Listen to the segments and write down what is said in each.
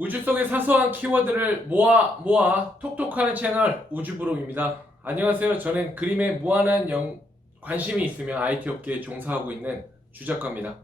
우주 속의 사소한 키워드를 모아 모아 톡톡하는 채널 우주부록입니다. 안녕하세요. 저는 그림에 무한한 영, 관심이 있으며 IT 업계에 종사하고 있는 주작가입니다.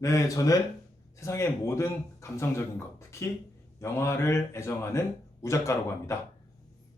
네, 저는 세상의 모든 감성적인 것, 특히 영화를 애정하는 우작가라고 합니다.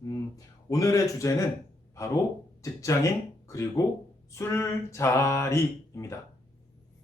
음, 오늘의 주제는 바로 직장인 그리고 술자리입니다.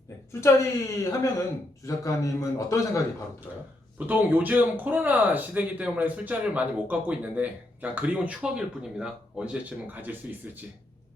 네, 술자리 하면은 주 작가님은 어떤 생각이 바로 들어요? 보통 요즘 코로나 시대이기 때문에 술자리를 많이 못 갖고 있는데 그냥 그리운 추억일 뿐입니다. 언제쯤은 가질 수 있을지.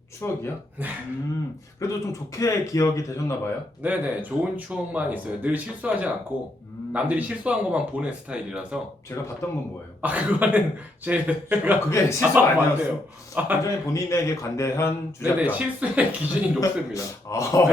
추억이요? 음, 그래도 좀 좋게 기억이 되셨나 봐요. 네네 좋은 추억만 있어요. 늘 실수하지 않고 음, 남들이 실수한 것만 보는 스타일이라서 제가 봤던 건 뭐예요? 아 그거는 제가 그게 실수 아, 아니었어요. 맞네요. 굉장히 본인에게 관대한 주작가. 네네 실수의 기준이 높습니다. 아,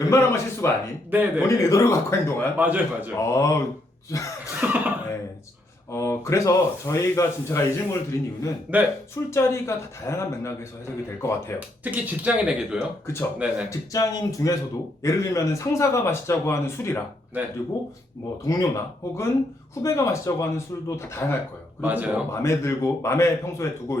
웬만한 건 실수가 아닌 네네 본인 의도를 갖고 행동한. 맞아요 맞아요. 아, 네. 어 그래서 저희가 지금 제가 이 질문을 드린 이유는 네 술자리가 다 다양한 맥락에서 해석이 될 것 같아요. 특히 직장인에게도요. 그쵸? 네네 직장인 중에서도 예를 들면 상사가 마시자고 하는 술이랑 네 그리고 뭐 동료나 혹은 후배가 마시자고 하는 술도 다 다양할 거예요. 그리고 맞아요. 뭐 마음에 들고 마음에 평소에 두고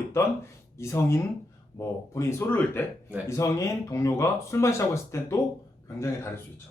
있던 이성인 뭐 본인이 소를 때 네. 이성인 동료가 술 마시자고 했을 땐 또 굉장히 다를 수 있죠.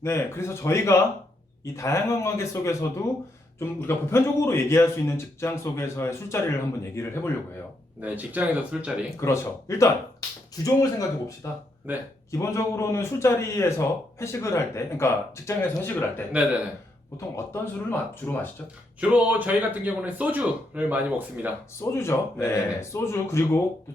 네, 그래서 저희가 이 다양한 관계 속에서도 좀 우리가 보편적으로 얘기할 수 있는 직장 속에서의 술자리를 한번 얘기를 해보려고 해요. 네 직장에서 술자리. 그렇죠. 일단 주종을 생각해 봅시다. 네 기본적으로는 술자리에서 회식을 할 때, 그러니까 직장에서 회식을 할 때 네네네. 보통 어떤 술을 마- 주로 마시죠? 주로 저희 같은 경우는 소주를 많이 먹습니다. 소주죠. 네. 소주 그리고 또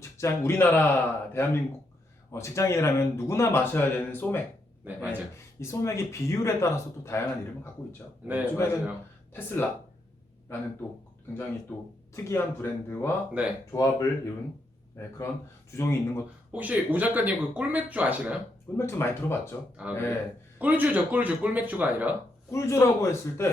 직장 우리나라 대한민국 어, 직장인이라면 누구나 마셔야 되는 소맥. 네 네. 맞아요. 이 소맥이 비율에 따라서 또 다양한 이름을 갖고 있죠. 네 요즘에는 맞아요. 테슬라라는 또 굉장히 또 특이한 브랜드와 네 조합을 이룬 네, 그런 주종이 있는 것. 혹시 우 작가님 그 꿀맥주 아시나요? 꿀맥주 많이 들어봤죠. 아 네. 네. 꿀주죠 꿀주 꿀맥주가 아니라 꿀주라고 했을 때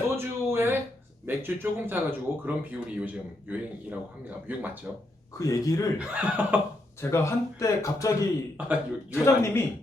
소주에 맥주 조금 타가지고 그런 비율이 요즘 유행이라고 합니다. 유행 맞죠? 그 얘기를 제가 한때 갑자기 아, 유, 유행 차장님이 네.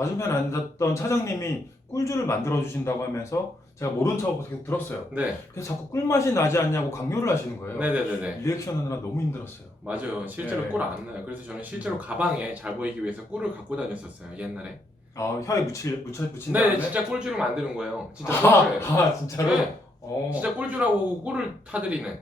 맞은편 앉았던 차장님이 꿀주를 만들어 주신다고 하면서 제가 모른 척하고 계속 들었어요. 네 그래서 자꾸 꿀맛이 나지 않냐고 강요를 하시는 거예요. 네네네네. 리액션 하느라 너무 힘들었어요. 맞아요. 실제로 네. 꿀 안 나요. 그래서 저는 실제로 가방에 잘 보이기 위해서 꿀을 갖고 다녔었어요. 옛날에. 아, 혀에 묻힐, 묻혀, 묻힌 네, 다음에? 진짜 꿀주를 만드는 거예요. 진짜 아, 소주에. 아, 진짜로? 네, 어. 진짜 꿀주라고 꿀을 타드리는.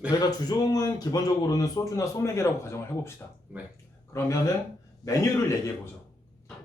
네. 저희가 주종은 기본적으로는 소주나 소맥이라고 가정을 해봅시다. 네. 그러면은 메뉴를 얘기해 보죠.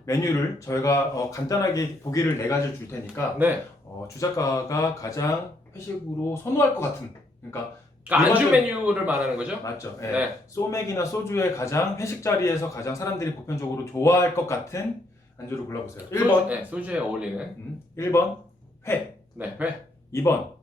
메뉴를 저희가 어, 간단하게 보기를 네 가지를 줄 테니까 네. 어, 주작가가 가장 회식으로 선호할 것 같은 그러니까 그러니까 안주 일반적- 메뉴를 말하는 거죠? 맞죠? 예. 네. 소맥이나 소주에 가장 회식 자리에서 가장 사람들이 보편적으로 좋아할 것 같은 안주를 골라보세요. 1번, 소주, 네, 소주에 어울리는. 음, 1번 회, 네, 회, 2번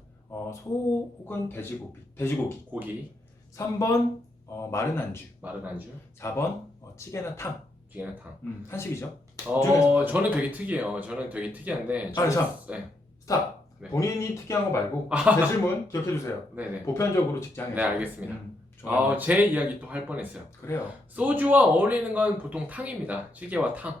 어, 소 혹은 돼지고기, 돼지고기, 고기, 3번 어, 마른 안주, 마른 안주, 4번 어, 찌개나 탕, 찌개나 탕. 음, 한식이죠. 어, 중에서- 저는 되게 특이해요. 저는 되게 특이한데. 아니, 저는- 참. 네, 스탑. 네. 본인이 특이한 거 말고 제 질문 기억해 주세요. 네, 네. 보편적으로 직장에서. 네, 알겠습니다. 음, 어, 좋아요. 제 이야기 또 할 뻔했어요. 그래요. 소주와 어울리는 건 보통 탕입니다. 찌개와 탕.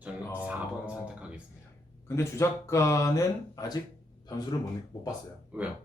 저는 아. 4번 선택하겠습니다. 근데 주 작가는 아직 변수를 못, 못 봤어요. 왜요?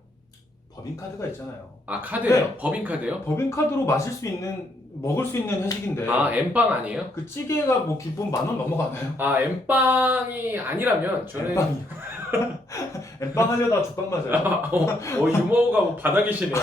법인카드가 있잖아요. 아 카드요? 네. 법인 카드요? 법인카드로 마실 수 있는 먹을 수 있는 회식인데 아 엠빵 아니에요? 그 찌개가 뭐 기본 만 원 넘어가나요? 아 엠빵이 아니라면 저는 엠빵이 엠빵 하려다가 죽빵 맞아요. 어, 어, 유머가 뭐 바닥이시네요.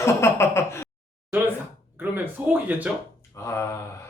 저는 사- 그러면 소고기겠죠? 아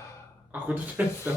아 그것도 틀렸어요.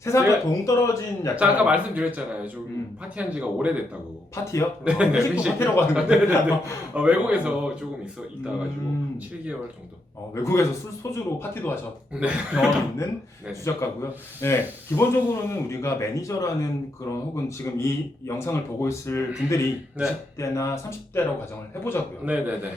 세상과 제가- 동떨어진 약간 자 아까 말씀드렸잖아요. 좀 음. 파티한 지가 오래됐다고. 파티요? 네, 아, 네, 회식도 회식. 파티라고 하는 건데 네네네. 어, 외국에서 조금 있어 있다 가지고 음. 7개월 정도. 어, 외국에서 술, 소주로 파티도 하셨 네. 경험 있는 네. 주작가고요. 네, 기본적으로는 우리가 매니저라는 그런 혹은 지금 이 영상을 보고 있을 분들이 네. 20대나 30대라고 가정을 해보자고요. 네네네.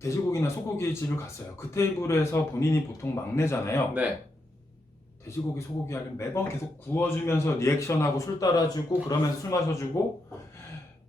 돼지고기나 소고기 집을 갔어요. 그 테이블에서 본인이 보통 막내잖아요. 네. 돼지고기, 소고기 하면 매번 계속 구워주면서 리액션하고 술 따라주고 그러면서 술 마셔주고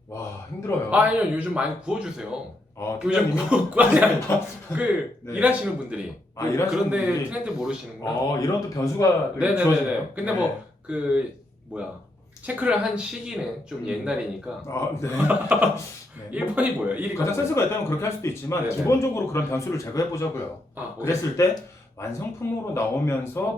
와 힘들어요. 아 아니요 요즘 많이 구워주세요. 어, 요즘 교장님이 구 아니 아니 그 네. 일하시는 분들이 아, 일하시는 그런데 분들이. 트렌드 모르시는구나. 어 이런 또 변수가 네네네네. 주어지네요. 근데 뭐 그 뭐야 체크를 한 시기는 좀 음. 옛날이니까 아, 네. 네. 1번이 뭐예요? 1위 가장 센스가 있다면 그렇게 할 수도 있지만 네 네. 기본적으로 그런 변수를 제거해 보자고요. 아, 오케이. 그랬을 때 완성품으로 나오면서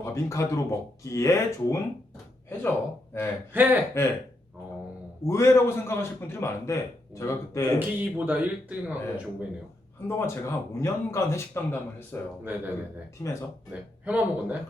법인카드로 먹기에 좋은 회죠. 네. 회. 네. 어. 의외라고 생각하실 분들이 많은데 제가 그때 고기보다 1등한 네. 건 좋은 거네요. 한동안 제가 한 5년간 회식 당담을 했어요. 네네네네. 그 팀에서 네. 회만 먹었나요?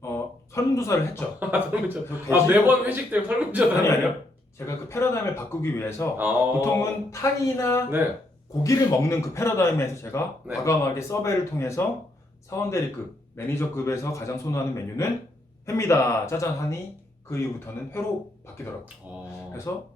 어, 설문조사를 했죠. 아, 설문조. 그래서 아, 매번 회식 때 설문조사. 아니 아니요. 제가 그 패러다임을 바꾸기 위해서 아. 보통은 탕이나 네. 고기를 먹는 그 패러다임에서 제가 네. 과감하게 서베이를 통해서 사원 대리급, 매니저급에서 가장 선호하는 메뉴는 회입니다. 짜잔 하니 그 이후부터는 회로 바뀌더라고요. 어. 그래서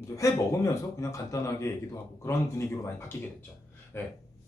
이제 회 먹으면서 그냥 간단하게 얘기도 하고 그런 분위기로 많이 바뀌게 됐죠.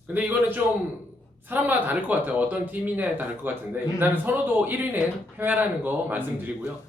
근데 이거는 좀 사람마다 다를 것 같아요. 어떤 팀이냐에 다를 것 같은데 음. 일단 선호도 1위는 회화라는 거 말씀드리고요.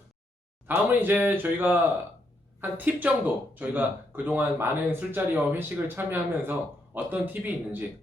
다음은 이제 저희가 한 팁 정도 저희가 그동안 많은 술자리와 회식을 참여하면서 어떤 팁이 있는지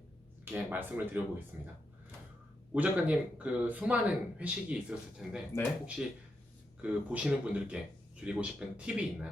이렇게 말씀을 드려보겠습니다. 오 작가님 그 수많은 회식이 있었을 텐데 네. 혹시 그 보시는 분들께 드리고 싶은 팁이 있나요?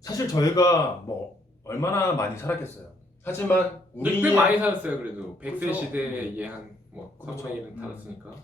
사실 저희가 뭐 얼마나 많이 살았겠어요. 하지만 우리 꽤 많이 살았어요. 그래도 100세 그렇죠. 시대에 한뭐 그렇죠. 3분의 1은 음. 살았으니까.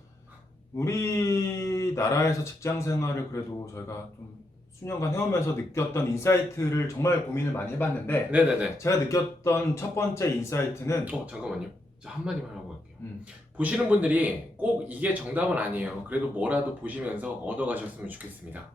우리나라에서 직장 생활을 그래도 저희가 좀 수년간 해오면서 느꼈던 인사이트를 정말 고민을 많이 해봤는데 네네네. 제가 느꼈던 첫 번째 인사이트는 어 잠깐만요. 저 한마디만 하고 갈게요. 음, 보시는 분들이 꼭 이게 정답은 아니에요. 그래도 뭐라도 보시면서 얻어가셨으면 좋겠습니다.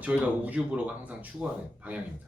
저희가 우주부로가 항상 추구하는 방향입니다.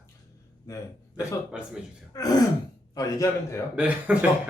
네. 네, 그래서 말씀해 주세요. 아 얘기하면 돼요? 네, 네.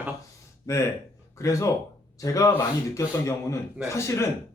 네. 그래서 제가 많이 느꼈던 경우는 네. 사실은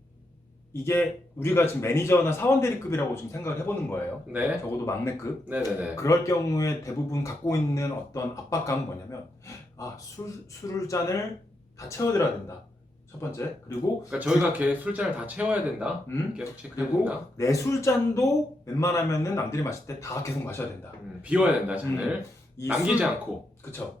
이게 우리가 지금 매니저나 사원 대리급이라고 지금 생각을 해보는 거예요. 네, 적어도 막내급. 네, 네, 네. 그럴 경우에 대부분 갖고 있는 어떤 압박감은 뭐냐면 아 술, 술 잔을 다 채워드려야 된다. 첫 번째. 그리고 그러니까 저희가 걔 술잔을 다 채워야 된다. 음, 계속 체크해야 그리고 된다. 내 술잔도 웬만하면은 남들이 마실 때 다 계속 마셔야 된다. 음, 비워야 된다 잔을 이 남기지 술- 않고. 그쵸.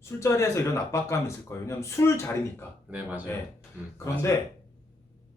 술자리에서 이런 압박감이 있을 거예요. 왜냐면 술 자리니까. 네, 맞아요. 네. 음, 그런데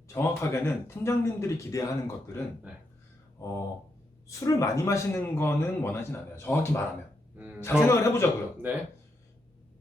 정확하게는 팀장님들이 기대하는 것들은 네. 어, 술을 많이 마시는 거는 원하진 않아요. 정확히 말하면. 음, 잘 생각을 해보자고요. 네,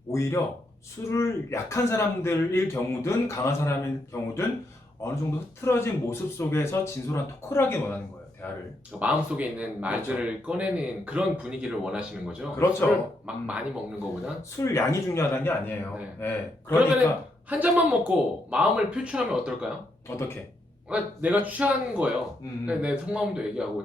오히려 술을 약한 사람들일 경우든 강한 사람일 경우든 어느 정도 흐트러진 모습 속에서 진솔한 토크를 하길 원하는 거예요. 대화를. 그 마음속에 있는 말들을 꺼내는 그런 분위기를 원하시는 거죠. 그렇죠. 술을 막 많이 먹는 거보다 술 양이 중요하다는 게 아니에요. 네. 네. 그러면은- 그러니까 한 잔만 먹고 마음을 표출하면 어떨까요? 어떻게? 그러니까 내가 취한 거예요. 음, 그러니까 내 속마음도 얘기하고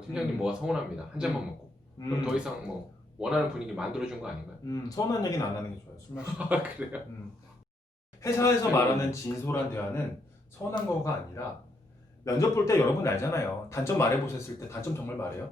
팀장님 음. 뭐가 서운합니다. 한 잔만 음. 먹고. 그럼 음, 더 이상 뭐 원하는 분위기 만들어준 거 아닌가요? 음, 서운한 얘기는 안 하는 게 좋아요. 술 마시고. 아 그래요? 음. 회사에서 네. 말하는 진솔한 대화는 서운한 거가 아니라 면접 볼 때 여러분 알잖아요. 단점 말해보셨을 때 단점 정말 말해요?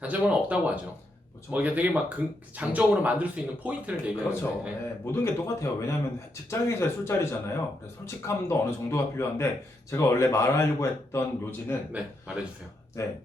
단점은 없다고 하죠. 그렇죠. 뭐 이게 되게 막 그, 장점으로 만들 수 있는 포인트를 얘기하는데 그렇죠. 네. 네, 모든 게 똑같아요. 왜냐하면 직장에서의 술자리잖아요. 그래서 솔직함도 어느 정도가 필요한데 제가 원래 말하려고 했던 요지는 네, 말해주세요. 네,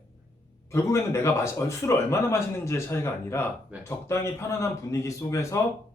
결국에는 내가 마시, 어, 술을 얼마나 마시는지의 차이가 아니라 네. 적당히 편안한 분위기 속에서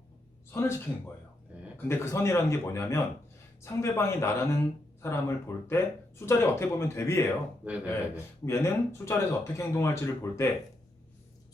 선을 지키는 거예요. 네. 근데 그 선이라는 게 뭐냐면 상대방이 나라는 사람을 볼 때 술자리 어떻게 보면 대비예요. 네, 네, 네. 네. 네. 그럼 얘는 술자리에서 어떻게 행동할지를 볼 때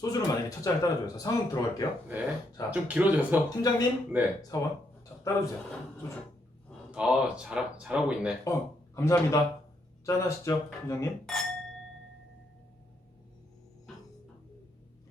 소주를 만약에 첫 잔을 따라줘서 상황 들어갈게요. 네. 자, 좀 길어져서 팀장님 네. 사원 자, 따라주세요. 소주. 아 잘, 잘하고 있네. 어, 감사합니다. 짠 하시죠, 팀장님?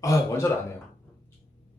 아, 원샷 안 해요.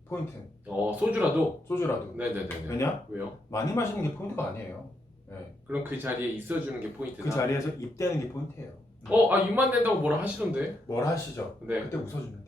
포인트는 어 소주라도 소주라도. 네, 네, 네. 네. 왜냐? 왜요? 많이 마시는 게 포인트가 아니에요. 네. 그럼 그 자리에 있어 주는 게 포인트다. 그 자리에서 입대는 게 포인트예요. 어, 아 입만 낸다고 뭐라 하시던데? 뭘 하시죠? 네. 그때 웃어주면.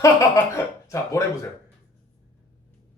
자, 뭘 해보세요.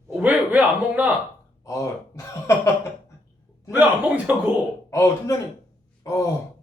어, 왜왜 안 먹나? 아, 왜 안 먹냐고? 아, 팀장님, 어,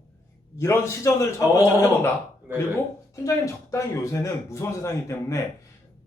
이런 시전을 첫 번째로 어. 해본다. 네, 그리고 팀장님 적당히 요새는 무서운 세상이기 때문에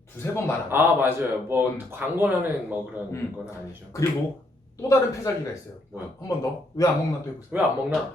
두세 번말 안. 아 맞아요. 뭐 음. 광고하는 뭐 그런 음. 건 아니죠. 그리고 또 다른 패살기가 있어요. 뭐요? 한 번 더. 왜 안 먹나 또 해보세요. 왜 안 먹나?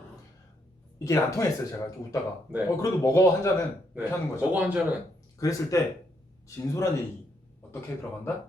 이게 안 통했어요, 제가 이렇게 웃다가. 네. 어, 그래도 먹어 한 잔은 네. 이렇게 하는 거죠. 먹어 한 잔은 그랬을 때 진솔한 얘기 어떻게 들어간다?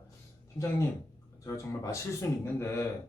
팀장님, 제가 정말 마실 수는 있는데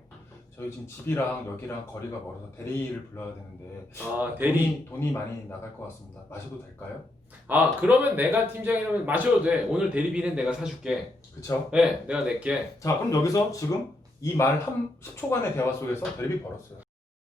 저희 지금 집이랑 여기랑 거리가 멀어서 대리를 불러야 되는데 아 대리. 돈이, 돈이 많이 나갈 것 같습니다. 마셔도 될까요? 아 그러면 내가 팀장이라면 마셔도 돼. 오늘 대리비는 내가 사줄게. 그쵸? 네, 내가 낼게. 자 그럼 여기서 지금 이 말 한 10초간의 대화 속에서 대리비 벌었어요.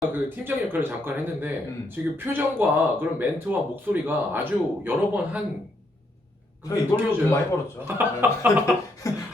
그 팀장 역할을 잠깐 했는데 음. 지금 표정과 그런 멘트와 목소리가 아주 여러 번 한. 저 이걸로. 돈 많이 벌었죠. 네.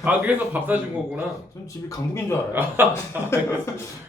아 그래서 밥 사준 거구나. 전 집이 강북인 줄 알아요.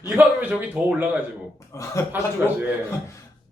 이왕이면 저기 더 올라가지 뭐. 파주가지. 예.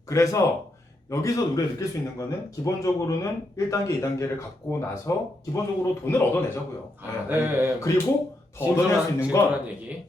그래서 여기서 우리가 느낄 수 있는 거는 기본적으로는 1단계, 2단계를 갖고 나서 기본적으로 돈을 얻어내자고요. 아, 네. 그리고 더 얻어낼 수 있는 건 진솔한 얘기.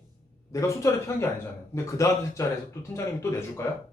내가 술자리 피한 게 아니잖아요. 근데 그 다음 술자리에서 또 팀장님이 또 내줄까요?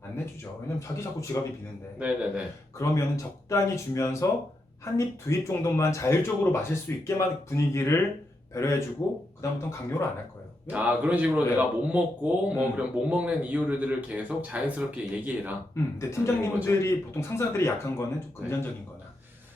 안 내주죠. 왜냐면 자기 자꾸 지갑이 비는데. 네네네. 그러면은 적당히 주면서 한 입, 두 입 정도만 자율적으로 마실 수 있게만 분위기를 배려해주고 그다음부터는 강요를 안 할 거예요. 아 그런 식으로 네. 내가 못 먹고 뭐 음. 그런 못 먹는 이유들을 계속 자연스럽게 얘기해라. 음, 근데 팀장님들이 보통 상사들이 약한 거는 좀 금전적인거나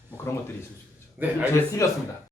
뭐 그런 것들이 있을 수 있죠. 네, 제 알겠습니다.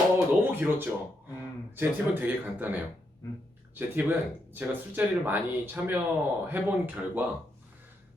어 너무 길었죠. 음, 제 팁은 되게 간단해요. 음. 제 팁은 제가 술자리를 많이 참여해본 결과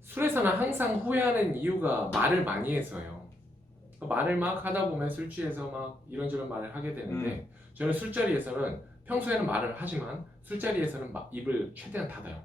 술에서는 항상 후회하는 이유가 말을 많이 해서요. 그러니까 말을 막 하다 보면 술 취해서 막 이런저런 말을 하게 되는데 저는 술자리에서는 평소에는 말을 하지만 술자리에서는 막 입을 최대한 닫아요.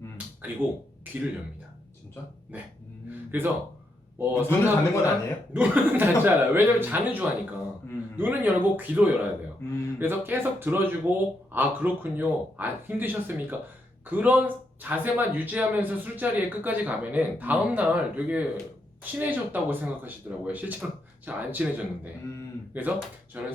음, 그리고 귀를 엽니다. 진짜? 네. 음. 그래서 뭐 눈을 닫는 건 아니에요? 눈은 닫지 않아요. 왜냐면 자는 주 하니까 음. 눈은 열고 귀도 열어야 돼요. 음. 그래서 계속 들어주고 아 그렇군요 아 힘드셨습니까 그런 자세만 유지하면서 술자리에 끝까지 가면은 다음 날 되게 친해졌다고 생각하시더라고요 실제로 잘안 친해졌는데. 음. 그래서 저는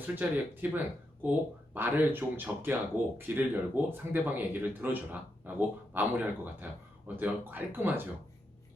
술자리의 팁은 꼭 말을 좀 적게 하고 귀를 열고 상대방의 얘기를 들어줘라 라고 마무리할 것 같아요. 어때요? 깔끔하죠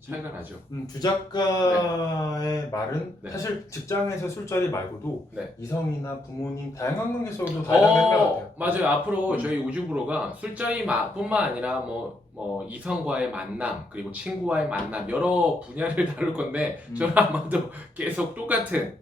차이가 나죠 음, 주 작가의 말은 네. 사실 직장에서 술자리 말고도 네. 이성이나 부모님 다양한 관계에서도 다양한 것 어, 같아요. 맞아요. 앞으로 음. 저희 우주부로가 술자리뿐만 아니라 뭐, 뭐 이성과의 만남 그리고 친구와의 만남 여러 분야를 다룰 건데 음. 저는 아마도 계속 똑같은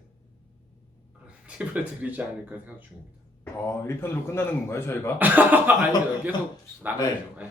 그런 팁을 드리지 않을까 생각 중입니다. 어, 1편으로 끝나는 건가요, 저희가? 아니요, 계속 나가야죠. 네.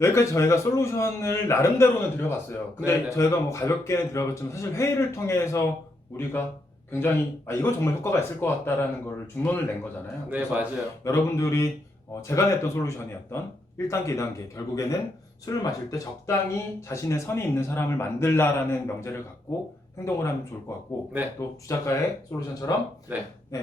여기까지 저희가 솔루션을 나름대로는 드려봤어요. 근데 네네. 저희가 뭐 가볍게 드려봤지만 사실 회의를 통해서 우리가 굉장히 아 이건 정말 효과가 있을 것 같다라는 걸 주문을 낸 거잖아요. 네, 그래서 맞아요. 여러분들이 어, 제가 냈던 솔루션이었던 1단계, 2단계 결국에는 술을 마실 때 적당히 자신의 선이 있는 사람을 만들라라는 명제를 갖고 행동을 하면 좋을 것 같고 네. 또 주작가의 솔루션처럼 네. 네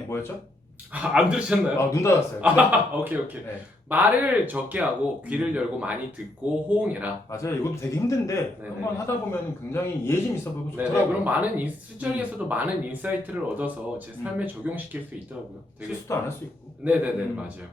뭐였죠? 아, 안 들으셨나요? 아 눈 닫았어요. 아, 오케이, 오케이. 네. 말을 적게 하고 귀를 음. 열고 많이 듣고 호응해라. 맞아요. 이것도 되게 힘든데 네네. 한번 하다 보면 굉장히 이해심 있어 보이고 네, 좋더라고요. 그럼 많은 인- 술자리에서도 많은 인사이트를 얻어서 제 음. 삶에 적용시킬 수 있더라고요. 되게 실수도 안 할 수 있고. 네네네 음. 맞아요.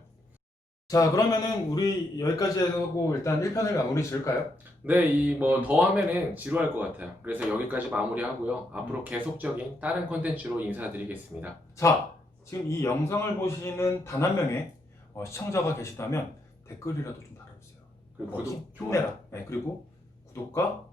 자 그러면은 우리 여기까지 하고 일단 1편을 마무리 지을까요? 네, 이 뭐 더 하면은 지루할 것 같아요. 그래서 여기까지 마무리하고요. 음. 앞으로 계속적인 다른 콘텐츠로 인사드리겠습니다. 자 지금 이 영상을 보시는 단 한 명의 어, 시청자가 계시다면 댓글이라도 좀 달아주세요. 그리고 뭐, 구독, 힘- 좋아요. 힘내라. 네, 그리고 구독과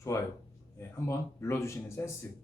좋아요 네, 한번 눌러주시는 센스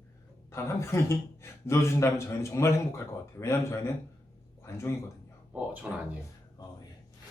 단 한 명이 눌러주신다면 저희는 정말 행복할 것 같아요. 왜냐하면 저희는 관종이거든요. 어, 전 아니에요. 어,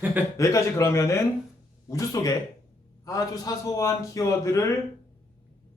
예. 여기까지 그러면은 우주 속에 아주 사소한 키워드를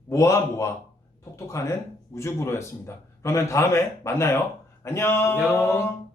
모아 모아 톡톡하는 우주부로였습니다. 그러면 다음에 만나요. 안녕. 안녕.